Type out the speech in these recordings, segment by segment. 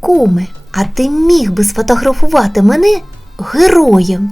Куме, а ти міг би сфотографувати мене героєм?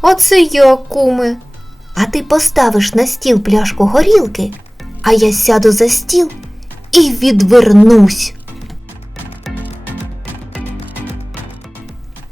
А це як, куме? А ти поставиш на стіл пляшку горілки, а я сяду за стіл і відвернусь.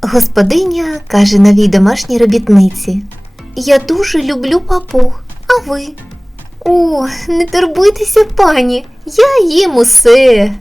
Господиня каже новій домашній робітниці. Я дуже люблю папуг, а ви? О, не турбуйтеся, пані, я їм усе.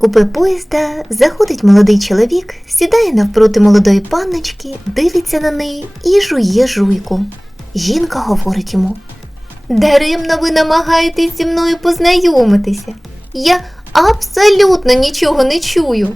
Купе поїзда заходить молодий чоловік, сідає навпроти молодої панночки, дивиться на неї і жує жуйку. Жінка говорить йому: Даремно ви намагаєтесь зі мною познайомитися. Я абсолютно нічого не чую.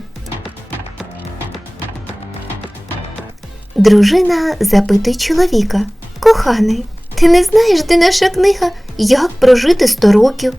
Дружина запитує чоловіка. Коханий, ти не знаєш, де наша книга Як прожити 100 років?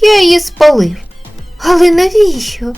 Я її спалив. Але навіщо?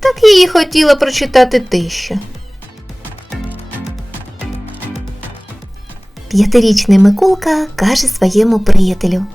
Так її хотіла прочитати тища. П'ятирічний Миколка каже своєму приятелю: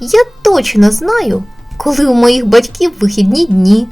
Я точно знаю, коли у моїх батьків вихідні дні.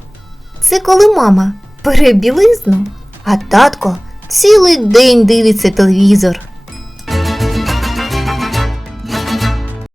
Це коли мама бере білизну, а татко цілий день дивиться телевізор.